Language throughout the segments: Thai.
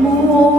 Amor.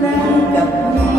แรงกับมื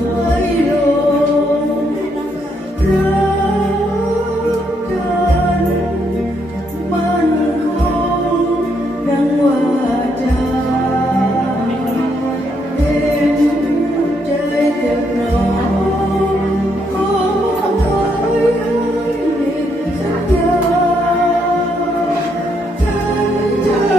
Lord.